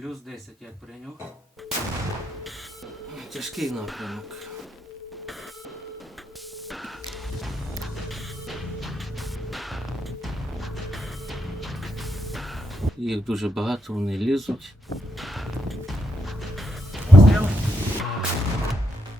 Плюс 10 як прийняв. Тяжкий напрямок. Їх дуже багато, вони лізуть.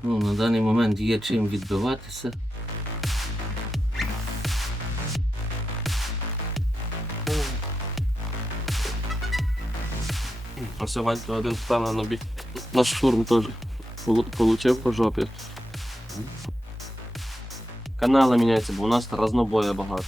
Ну, на даний момент є чим відбиватися. Ось Ванька один на бік. Наш штурм теж получив по жопі. Канали міняються, бо у нас разнобоя багато.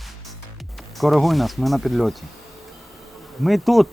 Коригуй нас, ми на підльоті. Ми тут.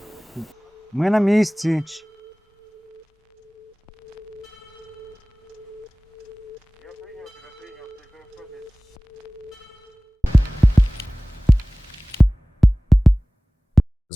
Ми на місці.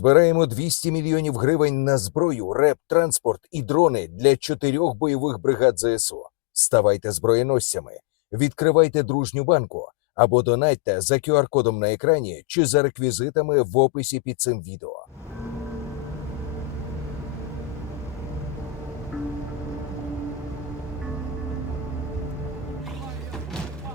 Збираємо 200 мільйонів гривень на зброю, реп, транспорт і дрони для чотирьох бойових бригад ЗСУ. Ставайте зброєносцями, відкривайте дружню банку або донатьте за QR-кодом на екрані чи за реквізитами в описі під цим відео.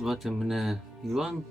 Звати мене Іван,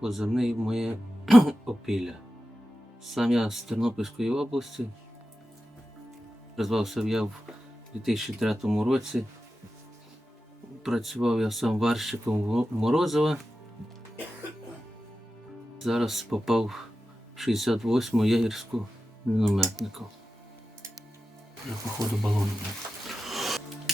позивний моє опілля. Сам я з Тернопільської області. Призвався я в 2003 році. Працював я сам варщиком Морозова. Зараз попав в 68-му ягерську мінометнику. Я походу балон.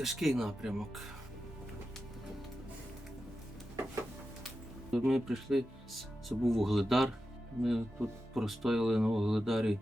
Тяжкий напрямок. Ми прийшли, це був Вугледар. Ми тут простояли на Вугледарі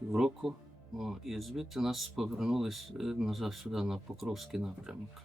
півроку. О, і звідти нас повернулись е, назад сюди на Покровський напрямок.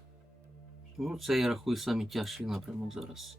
Ну, це я рахую самий тяжкий напрямок зараз.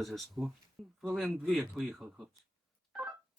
Перевірка зв'язку. Хвилин дві як поїхали, хлопці.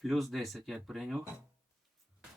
Плюс 10 як прийняв.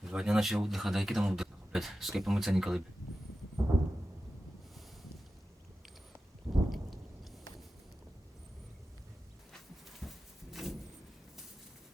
Два дня начал отдыха, да какие там отдых, блядь, с кайпом ценникали.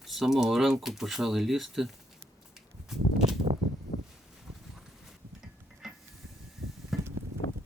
З самого ранку почали лізти.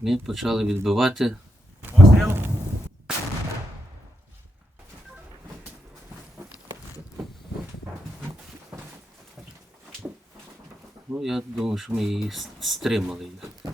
Ми почали відбивати. Ну, я думаю, що ми її стримали їх.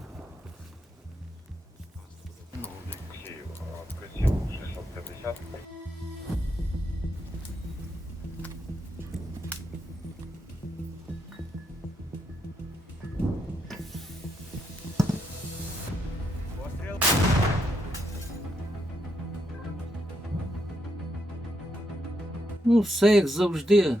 Ну, все як завжди.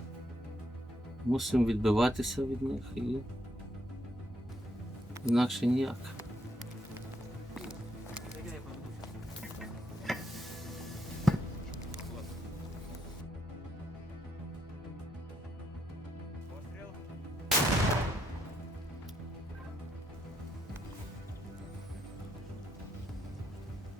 Мусимо відбиватися від них і інакше ніяк.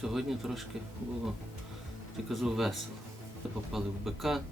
Сьогодні трошки було, я кажу, весело. Попали в БК.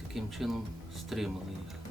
Таким чином стримали їх.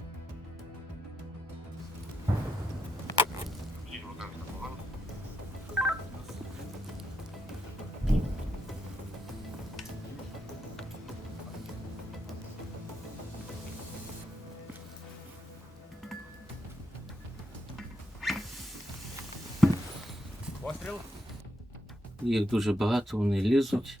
Їх дуже багато, вони лізуть.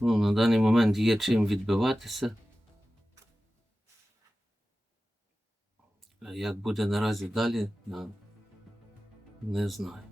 Ну, на даний момент є чим відбиватися. Як буде наразі далі, не знаю.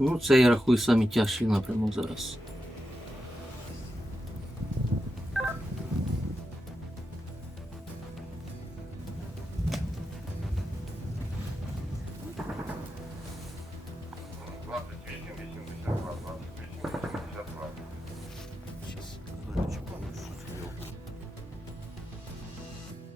Ну, це я рахую самі тяжчий напрямок зараз.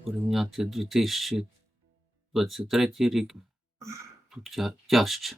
Порівняти 2023 рік тут тяжче.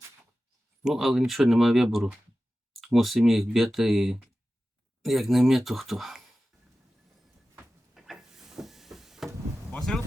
Ну, але нічого немає вибору. Мусимо їх бити і як не ми, то хто. Постріл.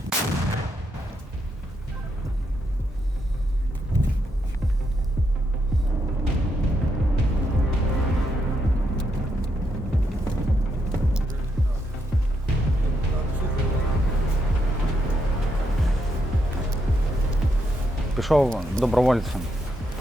Пішов добровольцем.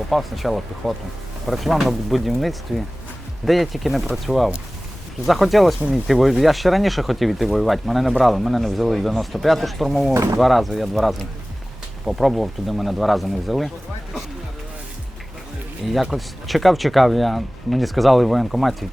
Попав спочатку в піхоту. Працював на будівництві, де я тільки не працював. Захотілося мені йти воювати. Я ще раніше хотів йти воювати, мене не брали, мене не взяли в 95-ту штурмову два рази, я два рази попробував, туди мене два рази не взяли. І якось чекав, чекав я. Мені сказали в воєнкоматі,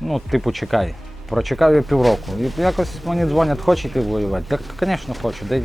ну, типу, чекай. Прочекав я півроку. І якось мені дзвонять, хоче йти воювати. Так, звісно, хочу. Де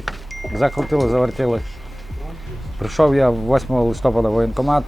закрутили, завертіли. Прийшов я 8 листопада в воєнкомат,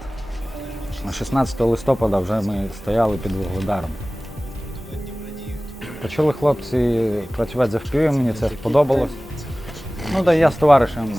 а 16 листопада вже ми стояли під Вугледаром. Почали хлопці працювати за FPV, мені це сподобалось. Ну да я з товаришем,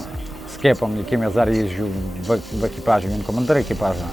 з кепом, яким я зараз їжджу в, екіпажі, він командир екіпажа,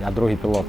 я другий пілот.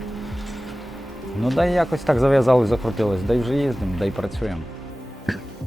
Ну да якось так зав'язали, закрутилось, да й вже їздимо, да й працюємо.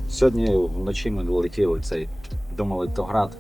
Сьогодні вночі ми долетіли цей, думали, то град,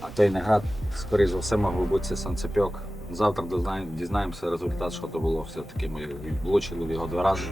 а то й не град. Скоріше за все, могло бути це санцепьок. Завтра дізнаємося результат, що то було. Все-таки ми влучили в його два рази.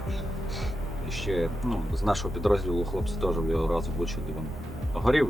І ще ну, з нашого підрозділу хлопці теж в його раз влучили. Він горів.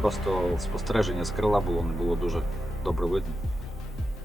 Просто спостереження з крила було, не було дуже добре видно.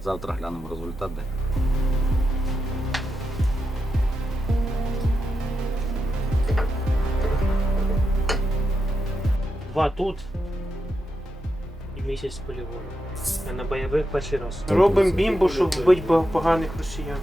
Завтра глянемо результат. Де. Два тут місяць полігону. А на бойових перший раз. Робимо бімбу, щоб вбити поганих росіян.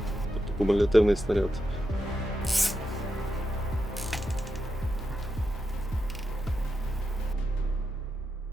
Кумулятивний снаряд.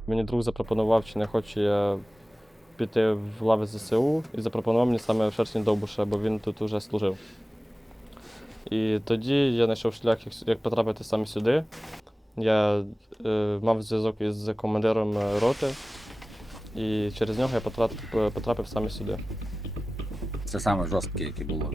Мені друг запропонував, чи не хочу я піти в лави ЗСУ і запропонував мені саме в Шершні Довбуша, бо він тут уже служив. І тоді я знайшов шлях, як- як потрапити саме сюди. Я е, мав зв'язок із командиром е, роти, і через нього я потрапив, потрапив саме сюди. Це саме жорстке, яке було.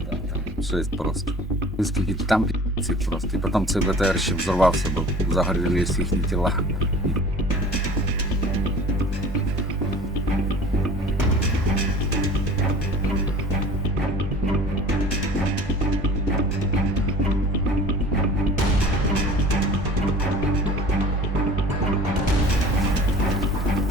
Да, там Шесть просто. Скільки там ці просто. І потім цей БТР ще взорвався, бо загорілись їхні тіла.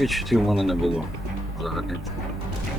Відчуттів в мене не було. Взагалі.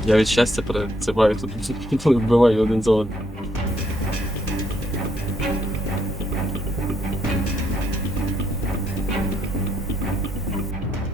Я від щастя перециваю тут, вбиваю один за одним.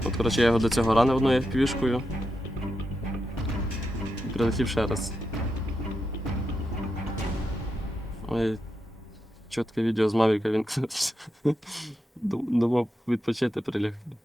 От, коротше, я його до цього ранив одною пішкою. І прилетів ще раз. Ой, чітке відео з Мавіка він думав відпочити прилягти.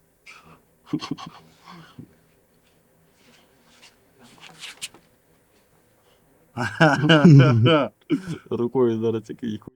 Рукою зараз тільки їх.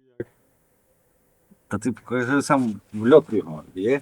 Та ти покажи сам в льот його. Є?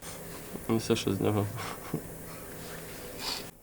Ну, все, що з нього.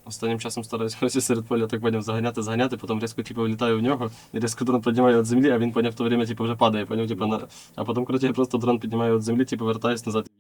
Останнім часом стараюся серед поля так поняв заганяти, заганяти, потім різко типу, влітаю в нього, і різко дрон піднімаю від землі, а він поняв в то время типу, вже падає, поняв, типу, на... а потім коротше, я просто дрон піднімаю від землі, типу, вертаюсь назад.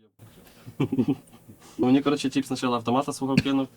Мені, коротше, тип спочатку автомата свого кинув,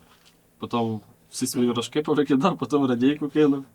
потім всі свої рожки повикидав, потім радійку кинув.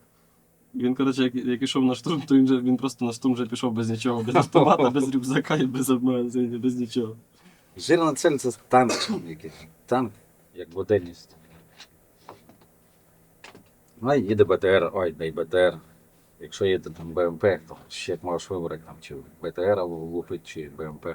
Він, коротше, як, як ішов на штурм, то він, же, він просто на штурм вже пішов без нічого, без автомата, без рюкзака і без обмежень, без нічого. Жирна цель це танк якийсь. Танк, як буденність. Ну, їде БТР, ой, не БТР. Якщо їде там БМП, то ще як можеш вибрати там, чи БТР лупить, чи БМП.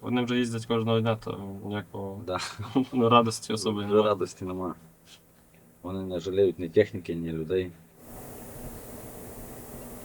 Вони вже їздять кожного дня, то ніякого Да. радості особи немає. радості нема. Вони не жаліють ні техніки, ні людей.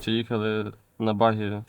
Чи їхали на багі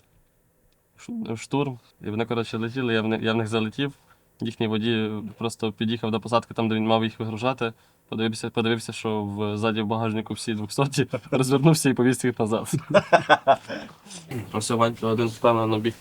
в штурм, і вони, коротше, летіли, я в, них, я в них залетів. Їхній водій просто під'їхав до посадки там, де він мав їх вигружати. Подивився, подивився, що в ззаді в багажнику всі 200, розвернувся і повіз їх назад. Ось Ванька один впевнено біг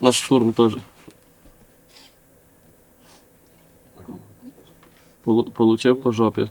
на штурм теж. Получив по жопі.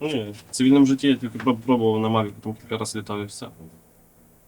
Ні, в цивільному житті я тільки проб- пробував на Маві, тому кілька раз літав і все.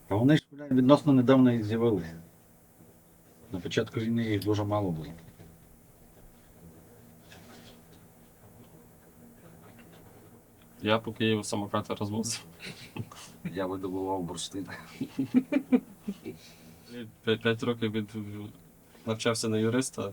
А вони ж блядь, відносно недавно і з'явилися. На початку війни їх дуже мало було. Я по Києву самокати розвозив. Я видобував бурштин. П'ять, п'ять років від навчався на юриста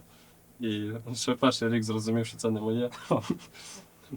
і ще перший рік зрозумів, що це не моє.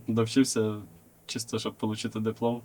Довчився чисто, щоб отримати диплом.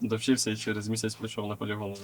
Довчився і через місяць прийшов на полігон.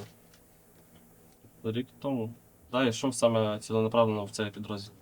Рік тому. Так, йшов саме ціленаправленно в цей підрозділ.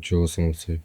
Чого саме цей?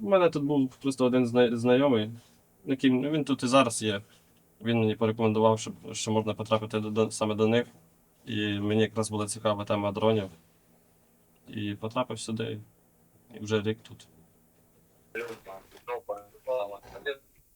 У мене тут був просто один зна- знайомий, який ну, він тут і зараз є. Він мені порекомендував, що, що можна потрапити до, до- саме до них. І мені якраз була цікава тема дронів. І потрапив сюди. І вже рік тут.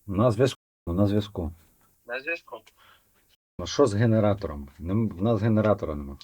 На зв'язку. На зв'язку. На зв'язку. Ну що з генератором? Нем- В нас генератора нема.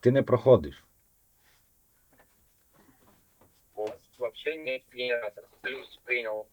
Ти не проходиш. Вообще нет генератора. Плюс принял.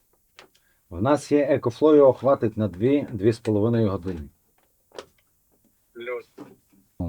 В нас є екофло, його хватить на 2-2,5 години.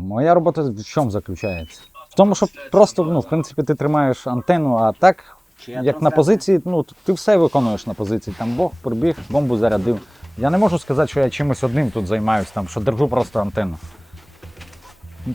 Ну, Моя робота в чому заключається? В тому, що просто, ну, в принципі, ти тримаєш антенну, а так, як на позиції, ну, ти все виконуєш на позиції. Там Бог прибіг, бомбу зарядив. Я не можу сказати, що я чимось одним тут займаюся, там, що держу просто антенну.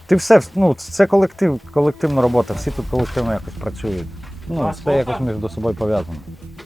Ти все, ну, це колектив, колективна робота, всі тут колективно якось працюють. Ну, це якось між собою пов'язано.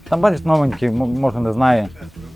Там бачиш новенький, може не знає,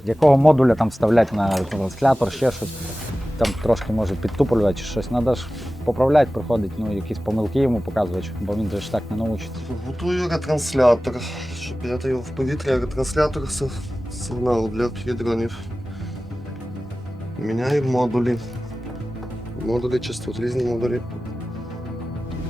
якого модуля там вставляти на транслятор, ще щось. Там трошки може підтуплювати чи щось. Треба ж поправляти, приходить, ну, якісь помилки йому показувати, бо він же ж так не научиться. Готую ретранслятор, щоб передати його в повітря, ретранслятор сигналу для дронів. Міняю модулі. Модулі частот, різні модулі.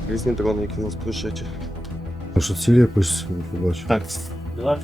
Різні дрони, які у нас пришиті. А що цілі якось побачив? Так. Два.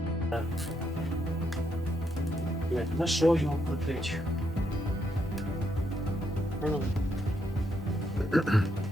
На що його крутить? Ну,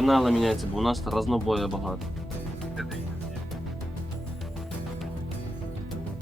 Канали міняються, бо у нас разнобоя багато.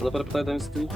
Ну, перепитай, де він стоїть.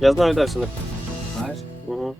Я знаю, де все. Знаєш? Угу.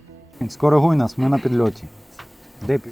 Скоригуй нас, ми на підльоті. Де пі-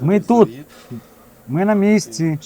Ми тут. Ми на місці.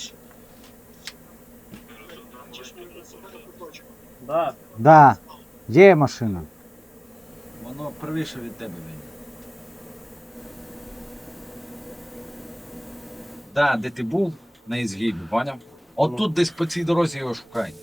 Да. Да. Є машина. Воно правіше від тебе він. Да, де ти був на ізгибі, поняв? От тут десь по цій дорозі його шукай.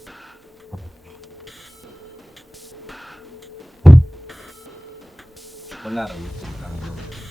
Школяра відтинка. От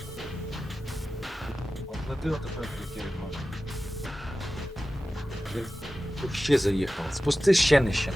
лети отепер прикинь може. Він ще заїхав. Спусти ще нижче.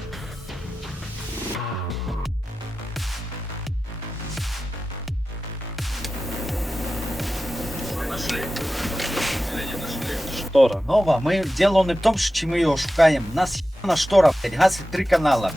Штора. Нова, ми діло не в тому, що чи ми його шукаємо. У нас є штора, блядь, гасить три канала.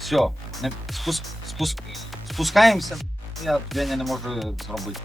Все, не, спус, спус, спускаємося. Я Веня не можу зробити.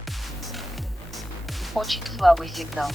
Очень слабый сигнал.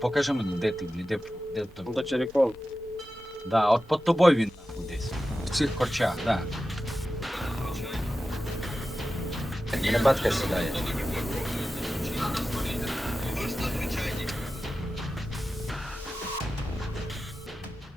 Покажи мені, де ти, де, де ти. До Черекон. Да, от під тобою він нахуй десь. В цих корчах, да. Ребятка сідає.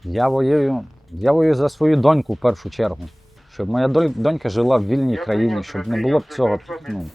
Я воюю, я воюю за свою доньку в першу чергу. Щоб моя донька жила в вільній країні, щоб не було б цього. Ну,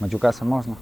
матюкася можна?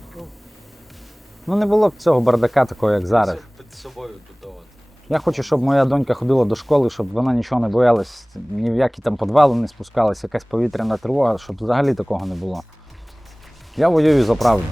Ну не було б цього бардака такого, як зараз. Під собою. Я хочу, щоб моя донька ходила до школи, щоб вона нічого не боялась, ні в які там підвали не спускалась, якась повітряна тривога, щоб взагалі такого не було. Я воюю за правду.